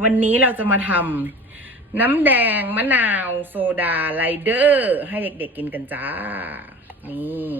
วันนี้เราจะมาทำน้ำแดงมะนาวโซดาไลเดอร์ ให้เด็กๆกินกันจ้า นี่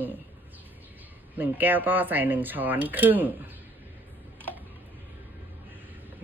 หนึ่งแก้วก็ใส่หนึ่งช้อนครึ่ง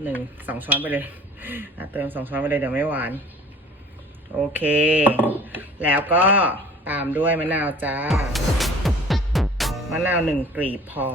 หนึ่งสองช้อนไปเลยเติมสองช้อนไปเลยเดี๋ยวไม่หวาน โอเค แล้วก็ตามด้วยมะนาวจ้ามะนาวหนึ่งกลีบพอ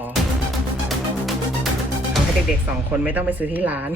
ทำให้เด็กๆสองคนไม่ต้องไปซื้อที่ร้าน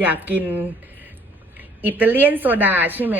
อยากกินอิตาเลียนโซดาใช่ไหม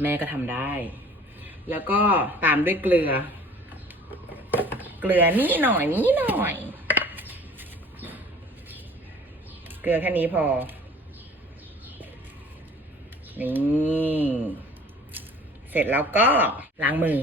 แม่ก็ทำได้ แล้วก็ตามด้วยเกลือ เกลือนี่หน่อยนี่หน่อย เกลือแค่นี้พอ นี่ เสร็จแล้วก็ล้างมือ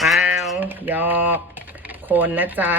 เปล่ายอก คนนะจ๊ะ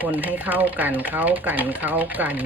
คนให้เข้ากัน เข้ากัน เข้ากัน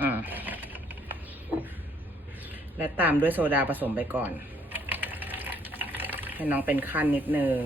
อ่า และตามด้วยโซดาผสมไปก่อน ให้น้องเป็นขั้นนิดนึง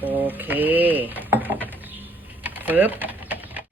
โอเคปึ๊บ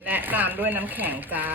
และตามด้วยน้ำแข็งจ้า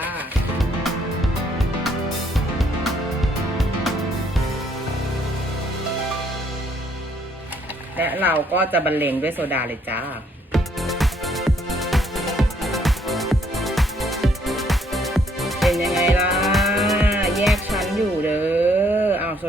และเราก็จะบรรเลงด้วยโซดาเลยจ้า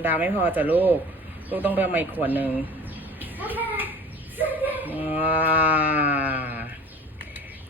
ดาไม่พอจ้ะลูก ลูกต้องเติมมาอีกขวดหนึ่งว้า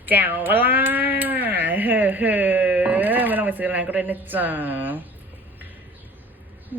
แจ๋วล่ะเฮ้อเฮ้อไม่ต้องไปซื้อร้านก็ได้นะจ๊ะ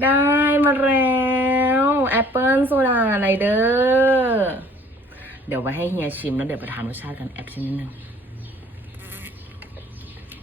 ได้มาแล้วแอปเปิลโซดาไรเดอร์เดี๋ยวไว้ให้เฮียชิมแล้วเดี๋ยวไปทานรสชาติกันแอบชิมนิดนึง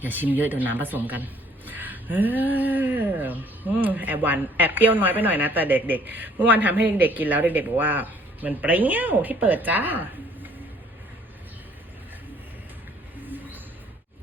อย่าชิมเยอะเดี๋ยวน้ำผสมกัน แอบหวานแอบเปรี้ยวน้อยไปหน่อยนะ แต่เด็กๆ เมื่อวานทำให้เด็กๆกินแล้วเด็กๆบอกว่า มันเปรี้ยวที่เปิดจ้า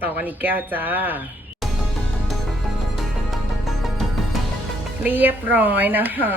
ต่อกันอีกแก้วจ้า เรียบร้อยนะคะ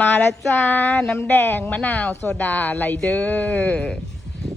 มาแล้วจ้า น้ำแดงมะนาวโซดาไลเดอร์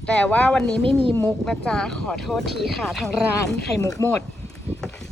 แต่ว่าวันนี้ไม่มีมุกนะจ๊ะ ขอโทษทีค่ะ ทางร้านไข่มุกหมด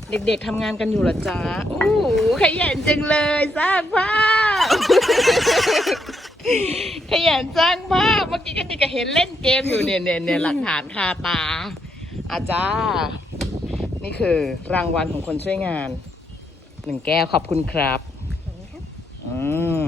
เด็กๆทำงานกันอยู่เหรอจ๊ะอู้หูขยันจังเลยสร้างภาพ ขยันสร้างภาพ เมื่อกี้กันดิกเห็นเล่นเกมอยู่เนี่ยเนี่ยเนี่ยหลักฐานคาตา อาจ้านี่คือรางวัลของคนช่วยงานหนึ่งแก้วขอบคุณครับ อืม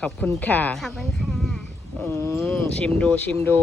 ขอบคุณค่ะ ขอบคุณค่ะ อืมชิมดูชิมดู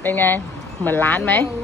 เป็นไง เหมือนร้านไหมโอ้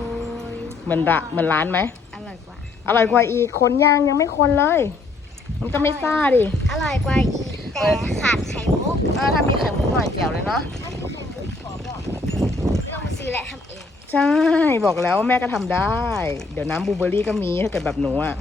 ยเหมือนระเหมือนร้านไหม อร่อยกว่าอร่อยกว่าอีกคนย่างยังไม่คนเลย มันก็ไม่ซ่าดิอร่อยกว่าอีกแต่ขาดไข่มุกเออถ้ามีไข่มุกหน่อยแจ๋วเลยเนาะถ้ามีไข่มุกขอบอกลองซื้อและทำเอง ใช่บอกแล้วว่าแม่ก็ทำได้ เดี๋ยวน้ำบลูเบอร์รี่ก็มีถ้าเกิดแบบหนูอะ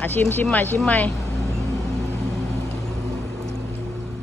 อะชิมชิมใหม่ชิมใหม่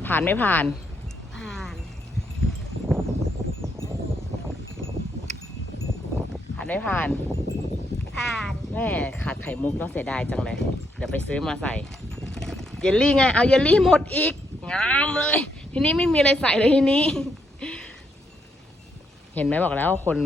ผ่านไม่ผ่าน ผ่าน ผ่านไม่ผ่าน ผ่านแม่ขาดไข่มุกเนาะเสียดายจังเลย เดี๋ยวไปซื้อมาใส่ เยลลี่ไง เอาเยลลี่หมดอีก งามเลย ทีนี้ไม่มีอะไรใส่เลยทีนี้ เห็นไหมบอกแล้วว่าคน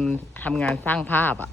ทำงานสร้างภาพอะ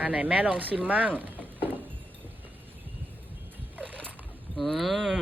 อันไหนแม่ลองชิมมั่ง อืม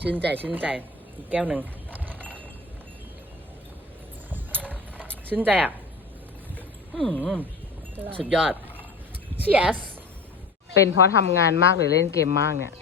ชื่นใจชื่นใจ อีกแก้วหนึ่ง ชื่นใจอะ สุดยอด Cheers เป็นเพราะทำงานมากหรือเล่นเกมมากเนี่ย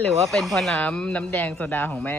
หรือว่าเป็นเพราะน้ำน้ำแดงโซดาของแม่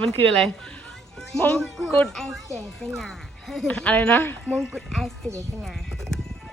มันคืออะไร มงกุฎไอเสือสง่าอะไรนะ มงกุฎไอเสือสง่า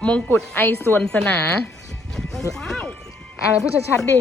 มงกุฎไอส่วนสนาไม่ใช่อะไรพูดชัดๆดิ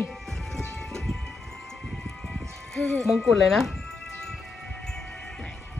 มงกุฎเลยนะ